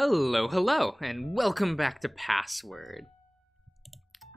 Hello, hello, and welcome back to Password.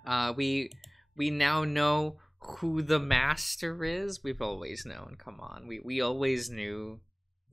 Uh, we we now know who the master is. We've always known. Come on, we we always knew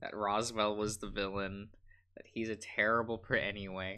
that Roswell was the villain. That he's a terrible per anyway.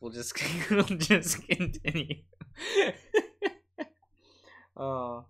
We'll just we'll just continue. oh,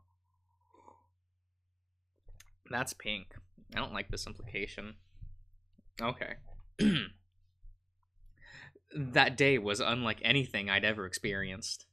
that's pink. I don't like this implication. Okay. that day was unlike anything I'd ever experienced.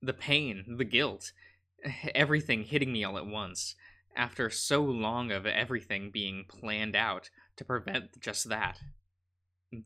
The pain, the guilt, everything hitting me all at once, after so long of everything being planned out to prevent just that.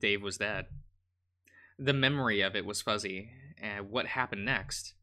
Dave was dead. The memory of it was fuzzy, and what happened next?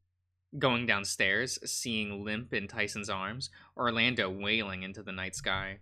Going downstairs, seeing Limp in Tyson's arms, Orlando wailing into the night sky.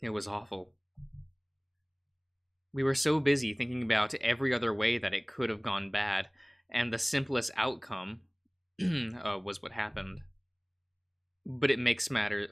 It was awful. We were so busy thinking about every other way that it could have gone bad, and the simplest outcome uh, was what happened. But it makes matter.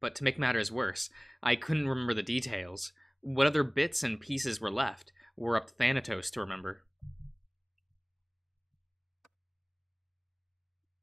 But to make matters worse, I couldn't remember the details. What other bits and pieces were left were up to Thanatos to remember.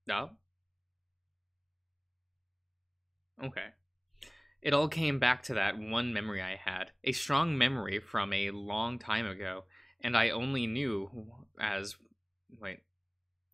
No? Okay. It all came back to that one memory I had, a strong memory from a long time ago, and I only knew as wait,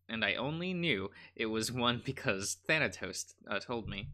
and I only knew it was one because Thanatos uh, told me.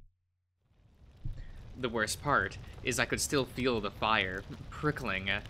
The worst part is I could still feel the fire prickling at,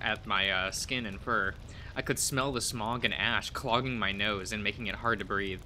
at my uh, skin and fur. I could smell the smog and ash clogging my nose and making it hard to breathe.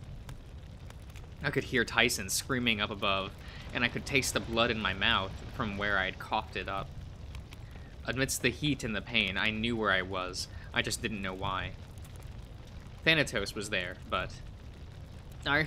I could hear Tyson screaming up above, and I could taste the blood in my mouth from where I'd coughed it up. Amidst the heat and the pain, I knew where I was. I just didn't know why. Thanatos was there, but... Are...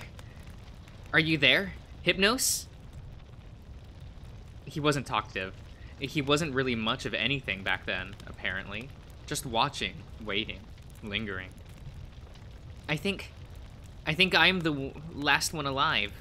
Are you there? Hypnos? He wasn't talkative. He wasn't really much of anything back then, apparently. Just watching, waiting, lingering. I think... I think I'm the last one alive.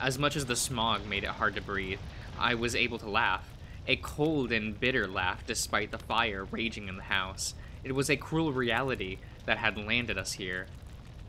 As much as the smog made it hard to breathe, I was able to laugh. A cold and bitter laugh despite the fire raging in the house. It was a cruel reality that had landed us here.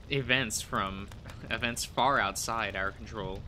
Events from events far outside our control.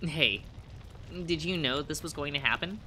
Hey, did you know this was going to happen?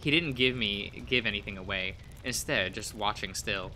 He didn't give me give anything away, instead just watching still.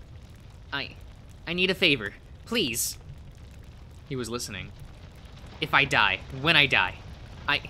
I I need a favor, please. He was listening. If I die, when I die, I...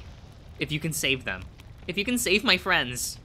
If you can save them. If you can save my friends.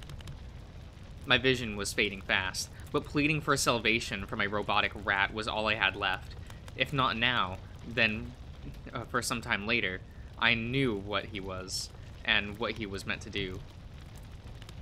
My vision was fading fast, but pleading for salvation for my robotic rat was all I had left. If not now, then uh, for some time later, I knew what he was, and what he was meant to do.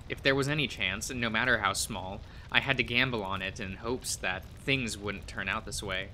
If there was any chance, no matter how small, I had to gamble on it in hopes that things wouldn't turn out this way.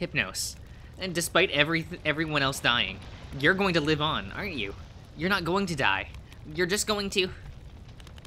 Hypnos, and despite every everyone else dying, you're going to live on, aren't you? You're not going to die. You're just going to...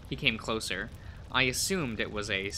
He came closer. I assumed it was a,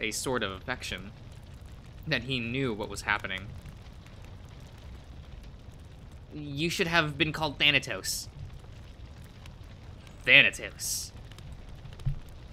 a sort of affection. That he knew what was happening. You should have been called Thanatos. Thanatos.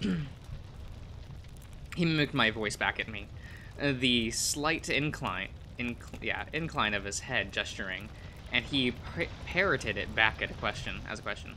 he mimicked my voice back at me. Uh, the slight incline inc yeah, incline of his head gesturing, and he parroted it back at a question, as a question.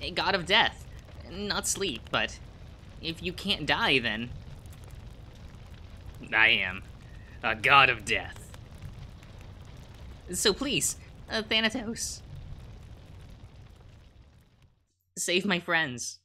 A god of death. Not sleep, but if you can't die, then... I am. A god of death. So please, uh, Thanatos. Save my friends.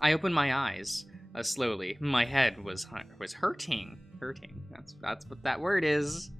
I opened my eyes uh, slowly. My head was was hurting hurting. That's that's what that word is.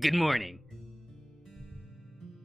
Good morning.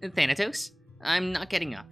Thanatos, I'm not getting up.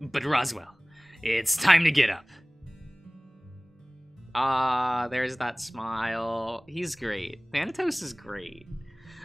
But Roswell, it's time to get up. Ah, there's that smile. He's great. Thanatos is great.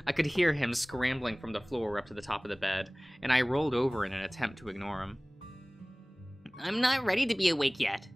I could hear him scrambling from the floor up to the top of the bed, and I rolled over in an attempt to ignore him. I'm not ready to be awake yet.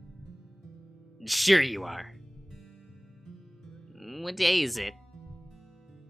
Sure you are. What day is it?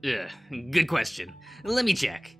Ugh, good question. Let me check.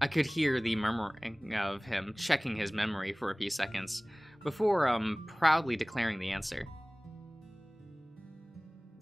I could hear the murmuring of him checking his memory for a few seconds before um proudly declaring the answer.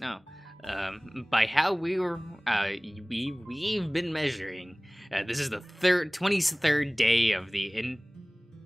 Oh, um, by how we were, uh, we we've been measuring. Uh, this is the third, twenty third day of the in,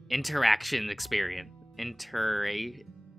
interaction experiment. Inter,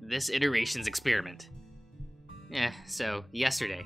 this iteration's experiment. Yeah, so yesterday.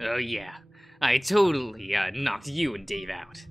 Oh yeah, I totally uh, knocked you and Dave out.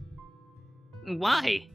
Why?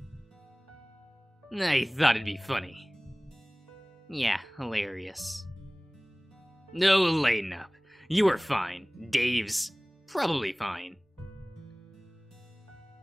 I thought it'd be funny. Yeah, hilarious. No, lighten up. You are fine. Dave's probably fine.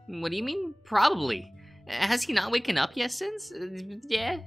What do you mean, probably? Has he not waken up yet since? Uh, yeah?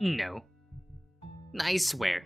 No. I swear,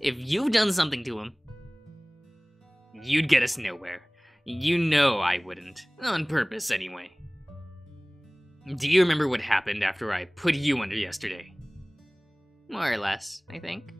if you've done something to him, you'd get us nowhere. You know I wouldn't. On purpose, anyway. Do you remember what happened after I put you under yesterday? More or less, I think.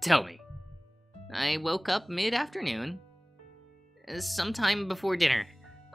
Tell me. I woke up mid-afternoon. Sometime before dinner.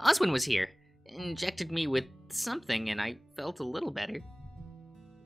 Oswin was here. Injected me with something and I felt a little better.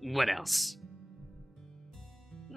What else?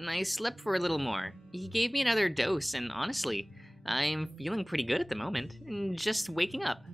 I slept for a little more. He gave me another dose and honestly, I'm feeling pretty good at the moment. and Just waking up.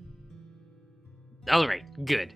Alright, good.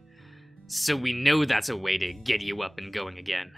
So we know that's a way to get you up and going again.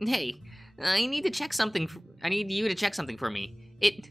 Hey, I need to check something. For, I need you to check something for me. It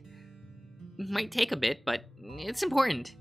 might take a bit, but it's important.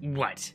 What?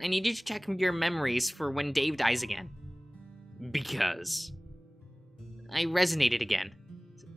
I need you to check your memories for when Dave dies again. Because? I resonated again.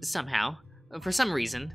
Somehow. For some reason.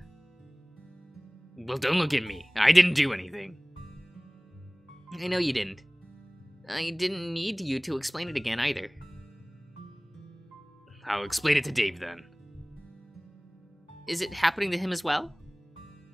Well, don't look at me. I didn't do anything. I know you didn't. I didn't need you to explain it again either. I'll explain it to Dave then. Is it happening to him as well?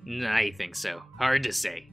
I think so. Hard to say.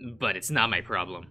But it's not my problem.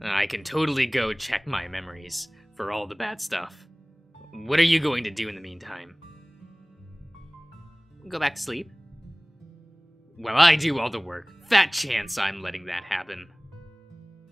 I can totally go check my memories for all the bad stuff. What are you going to do in the meantime? Go back to sleep. Well, I do all the work. Fat chance I'm letting that happen.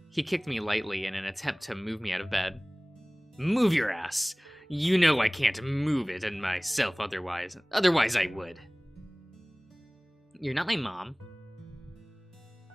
He kicked me lightly in an attempt to move me out of bed. Move your ass! You know I can't move it and myself otherwise. Otherwise I would. You're not my mom.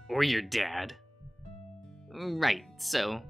Or your dad. Right, so...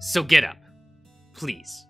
So get up. Please.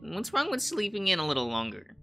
What's wrong with sleeping in a little longer?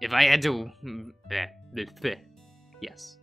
If I had to... Hmm, eh, eh, yes.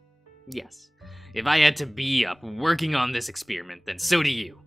Yes. If I had to be up working on this experiment, then so do you.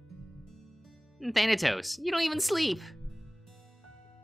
Thanatos, you don't even sleep.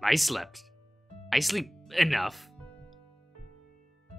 I slept. I sleep enough.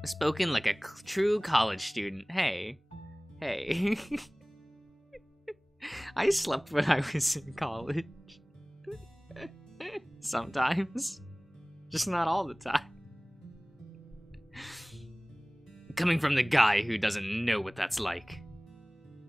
Spoken like a true college student. Hey. Hey. I slept when I was in college. Sometimes. Just not all the time. Coming from the guy who doesn't know what that's like.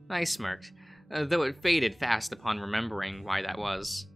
I smirked uh, though it faded fast upon remembering why that was.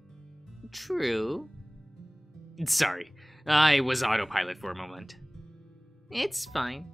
True. Sorry, I was autopilot for a moment. It's fine.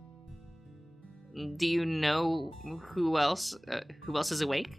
Do you know who else? Uh, who else is awake?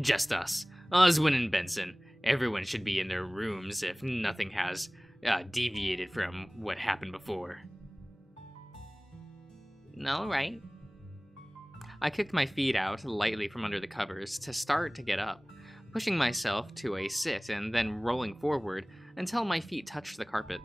Just us, Oswin and Benson. Everyone should be in their rooms if nothing has uh, deviated from what happened before. All right. I kicked my feet out lightly from under the covers to start to get up, pushing myself to a sit and then rolling forward until my feet touched the carpet.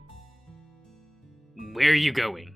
Where are you going?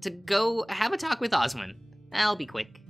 To go have a talk with Oswin. I'll be quick.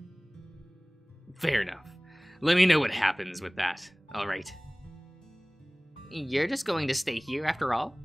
Fair enough. Let me know what happens with that, alright? You're just going to stay here after all?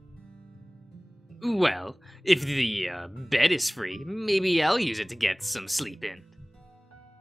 Well, if the uh, bed is free, maybe I'll use it to get some sleep in.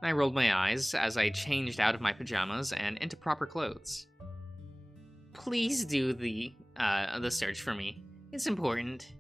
I rolled my eyes as I changed out of my pajamas and into proper clothes. Please do the uh, the search for me. It's important.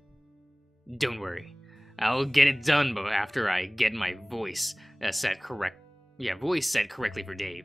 Don't worry, I'll get it done after I get my voice uh, set correct. Yeah, voice set correctly for Dave.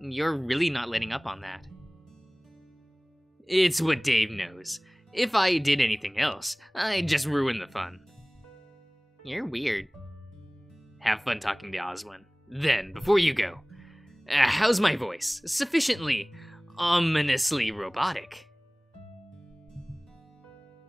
You're really not letting up on that. It's what Dave knows. If I did anything else, I'd just ruin the fun. You're weird. Have fun talking to Oswin. Then, before you go, uh, how's my voice? Sufficiently ominously robotic.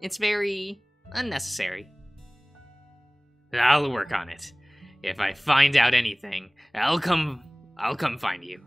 It's very unnecessary. I'll work on it. If I find out anything, I'll come I'll come find you.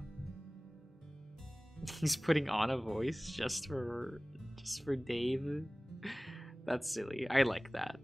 He's putting on a voice just for just for Dave. That's silly. I like that.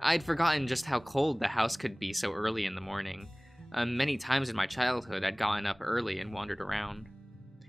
I'd forgotten just how cold the house could be so early in the morning. Uh, many times in my childhood, I'd gotten up early and wandered around.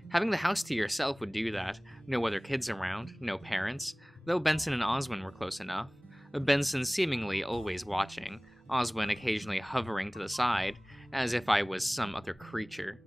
Having the house to yourself would do that. No other kids around, no parents, though Benson and Oswin were close enough. Benson seemingly always watching, Oswin occasionally hovering to the side, as if I was some other creature.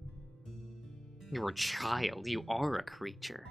You're a child, you are a creature.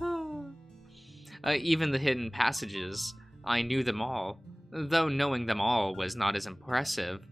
uh, even the hidden passages, I knew them all, though knowing them all was not as impressive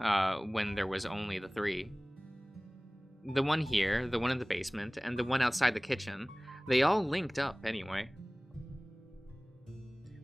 uh, when there was only the three. The one here, the one in the basement, and the one outside the kitchen, they all linked up anyway.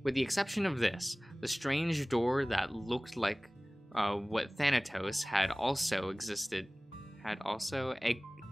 With the exception of this, the strange door that looked like uh, what Thanatos had also existed, had also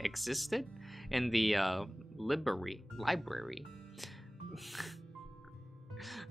existed in the uh, library, library.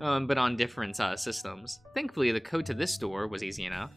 um, but on different uh, systems. Thankfully, the code to this door was easy enough.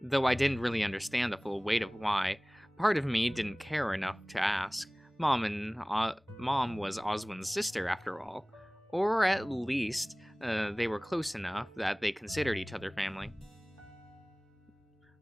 Though I didn't really understand the full weight of why, part of me didn't care enough to ask. Mom and uh, Mom was Oswin's sister, after all, or at least uh, they were close enough that they considered each other family.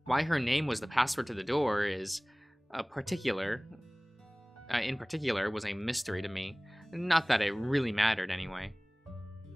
Why her name was the password to the door is a particular, uh, in particular, was a mystery to me. Not that it really mattered anyway.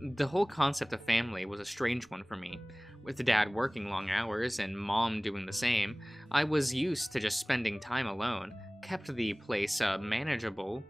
The whole concept of family was a strange one for me. With dad working long hours and mom doing the same, I was used to just spending time alone, kept the place uh, manageable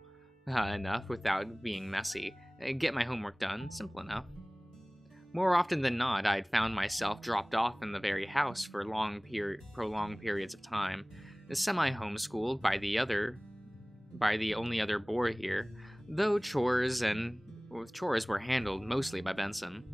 uh, enough without being messy, get my homework done, simple enough. More often than not, I'd found myself dropped off in the very house for long peri- prolonged periods of time, semi-homeschooled by the other, by the only other boy here, though chores and chores were handled mostly by Benson.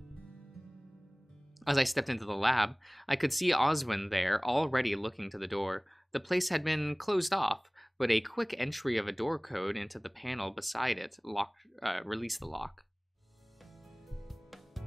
As I stepped into the lab, I could see Oswin there, already looking to the door. The place had been closed off, but a quick entry of a door code into the panel beside it locked, uh, released the lock.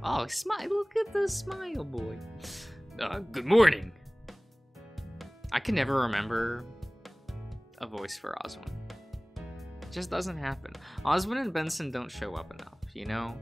Oh, smile! Look at the smile, boy. Uh, good morning. I can never remember a voice for Oswin. It just doesn't happen. Oswin and Benson don't show up enough, you know,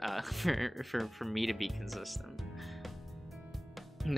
uh, for, for for me to be consistent.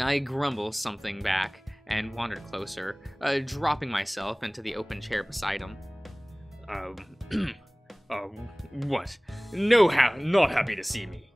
I grumble something back and wandered closer, uh, dropping myself into the open chair beside him. Um, um, what? No, ha- not happy to see me.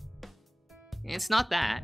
It's not that.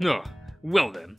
No, well then.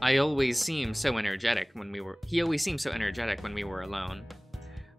I always seemed so energetic when we were. He always seemed so energetic when we were alone.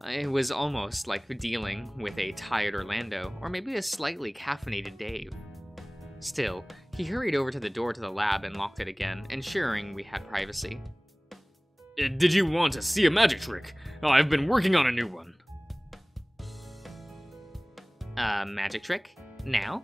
It was almost like dealing with a tired Orlando, or maybe a slightly caffeinated Dave. Still, he hurried over to the door to the lab and locked it again, ensuring we had privacy. Uh, did you want to see a magic trick? I've been working on a new one. A magic trick? Now?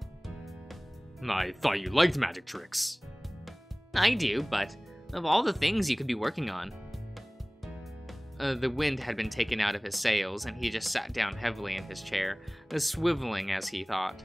I thought you liked magic tricks. I do, but of all the things you could be working on. Uh, the wind had been taken out of his sails, and he just sat down heavily in his chair, swiveling as he thought.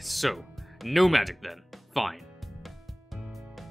So, no magic then. Fine.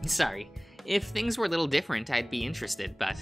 Sorry. If things were a little different, I'd be interested, but.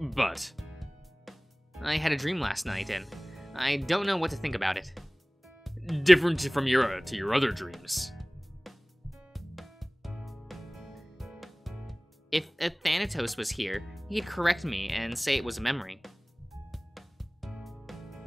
But. I had a dream last night, and I don't know what to think about it. Different from your uh, to your other dreams. If a Thanatos was here, he'd correct me and say it was a memory.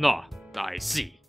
Ah, I see.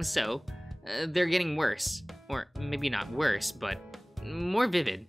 So, uh, they're getting worse. Or maybe not worse, but more vivid.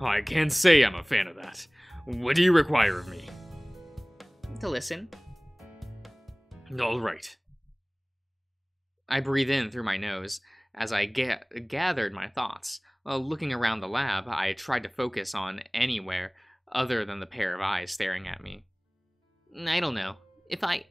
I can't say I'm a fan of that. What do you require of me? To listen. All right. I breathe in through my nose as I ga- gathered my thoughts. Uh, looking around the lab, I tried to focus on anywhere other than the pair of eyes staring at me. I don't know. If I.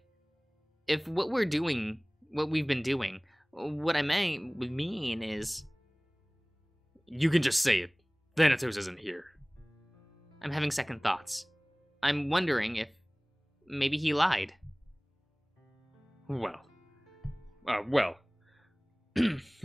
If what we're doing, what we've been doing, what I may mean is. You can just say it. Thanatos isn't here. I'm having second thoughts. I'm wondering if maybe he lied. Well. Uh, well.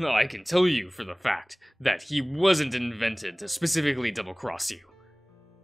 I can tell you for the fact that he wasn't invented to specifically double cross you.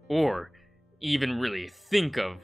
Or even really think of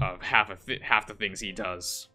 of half of th- half the things he does.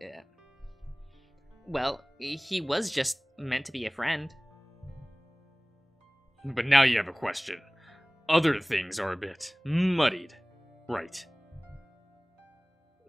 Yeah. Well, he was just meant to be a friend. But now you have a question. Other things are a bit muddied, right?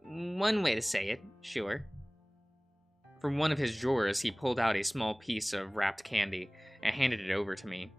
One way to say it, sure. From one of his drawers, he pulled out a small piece of wrapped candy and handed it over to me.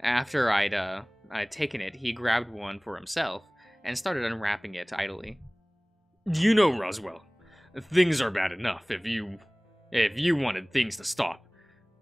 After I'd, uh, I'd taken it, he grabbed one for himself and started unwrapping it idly. You know, Roswell, things are bad enough if you. if you wanted things to stop.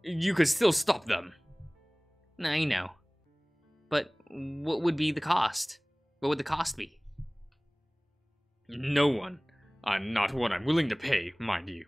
You could still stop them. I know. But what would be the cost? What would the cost be? No one. Uh, not what I'm willing to pay, mind you.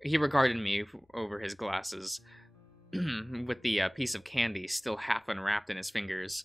He regarded me over his glasses, with the uh, piece of candy still half unwrapped in his fingers,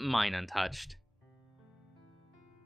mine untouched.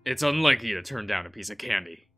It's unlikely to turn down a piece of candy.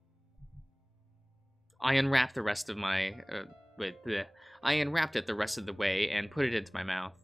I unwrapped the rest of my. Uh, wait, bleh. I unwrapped it the rest of the way and put it into my mouth.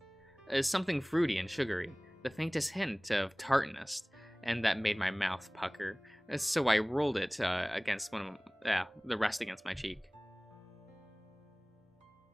Uh, something fruity and sugary, the faintest hint of tartness, and that made my mouth pucker. Uh, So I rolled it uh, against one of uh, the rest against my cheek.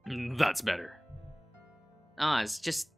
Mm, That's better. Oz, just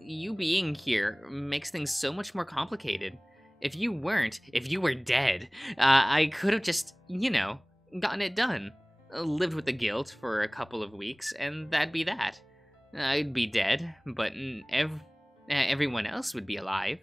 you being here makes things so much more complicated. If you weren't, if you were dead, uh, I could have just, you know, gotten it done. Uh, lived with the guilt for a couple of weeks, and that'd be that. I'd be dead, but ev- uh, everyone else would be alive.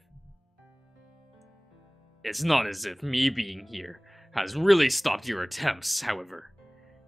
It's not as if me being here has really stopped your attempts, however.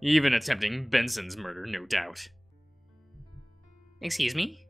Even attempting Benson's murder, no doubt. Excuse me?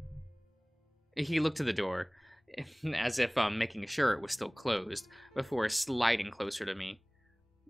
He looked to the door, as if um, making sure it was still closed, before sliding closer to me,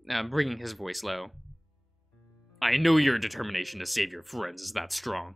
uh, bringing his voice low. I know your determination to save your friends is that strong,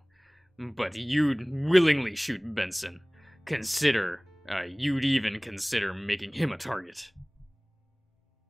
but you'd willingly shoot Benson. Consider, uh, you'd even consider making him a target.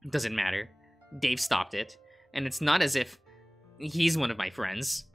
Doesn't matter. Dave stopped it, and it's not as if he's one of my friends.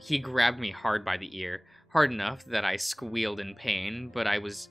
He grabbed me hard by the ear, hard enough that I squealed in pain, but I was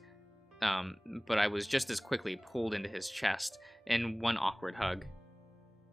um but I was just as quickly pulled into his chest in one awkward hug.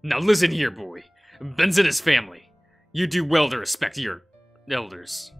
Now listen here, boy. Benson his family. You do well to respect your elders.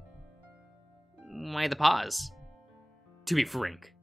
Why the pause? To be frank,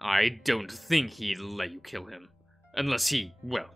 I don't think he'd let you kill him. Unless he, well,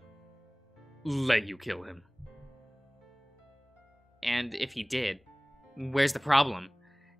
let you kill him. And if he did, where's the problem?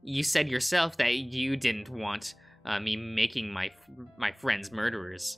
You said yourself that you didn't want uh, me making my my friends murderers,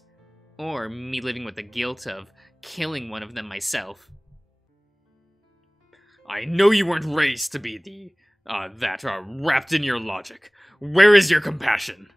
or me living with the guilt of killing one of them myself. I know you weren't raised to be the, uh, that are wrapped in your logic. Where is your compassion?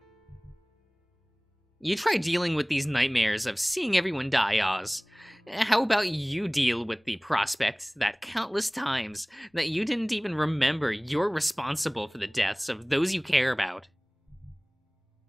You try dealing with these nightmares of seeing everyone die, Oz. How about you deal with the prospect that countless times that you didn't even remember you're responsible for the deaths of those you care about?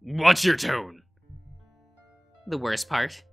Watch your tone. The worst part?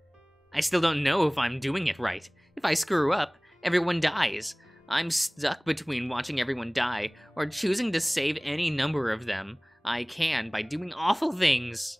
I still don't know if I'm doing it right. If I screw up, everyone dies. I'm stuck between watching everyone die or choosing to save any number of them I can by doing awful things.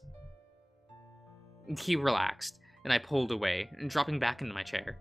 He relaxed, and I pulled away, dropping back into my chair.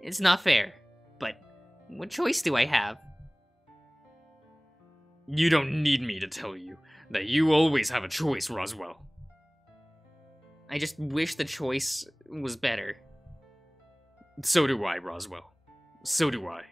It's not fair, but what choice do I have? You don't need me to tell you that you always have a choice, Roswell. I just wish the choice was better. So do I, Roswell. So do I.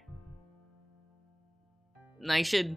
I should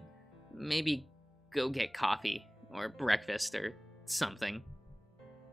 maybe go get coffee or breakfast or something.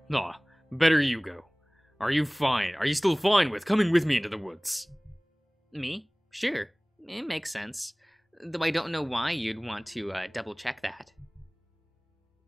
Nah, better you go. Are you fine? Are you still fine with coming with me into the woods? Me? Sure. It makes sense. Though I don't know why you'd want to uh, double check that.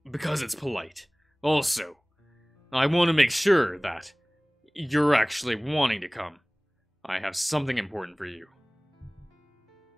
Because it's polite. Also, I want to make sure that you're actually wanting to come. I have something important for you.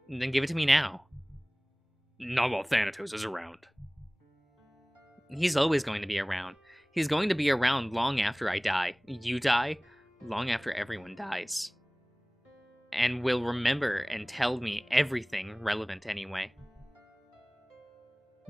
Then give it to me now. Not while Thanatos is around. He's always going to be around. He's going to be around long after I die. You die, long after everyone dies. And will remember and tell me everything relevant anyway.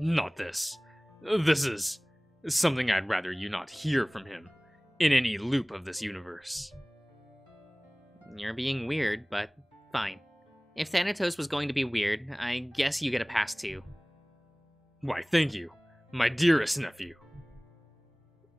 Not this. This is something I'd rather you not hear from him in any loop of this universe. You're being weird, but fine. If Thanatos was going to be weird, I guess you get a pass too. Why, thank you, my dearest nephew.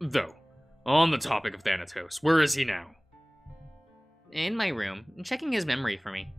Though, on the topic of Thanatos, where is he now? In my room, checking his memory for me.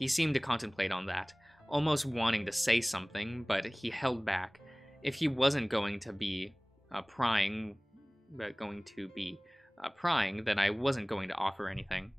He seemed to contemplate on that, almost wanting to say something, but he held back. If he wasn't going to be uh, prying, but going to be uh, prying, then I wasn't going to offer anything.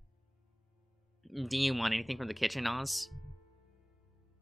Do you want anything from the kitchen, Oz?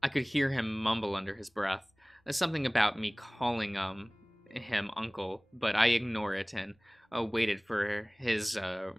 I could hear him mumble under his breath, uh, something about me calling um him uncle, but I ignore it and uh, waited for his uh,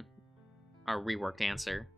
our reworked answer.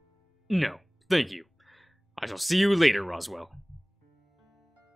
No, thank you. I shall see you later, Roswell.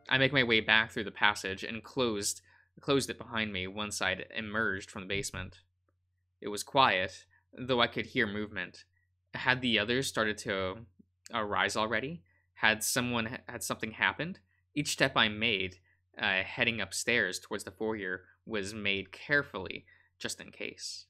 I make my way back through the passage and closed closed it behind me once I'd emerged from the basement. It was quiet, though I could hear movement. Had the others started to arise already? Had someone had something happened? Each step I made, uh, heading upstairs towards the foyer, was made carefully, just in case.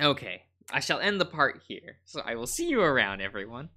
Okay, I shall end the part here, so I will see you around, everyone.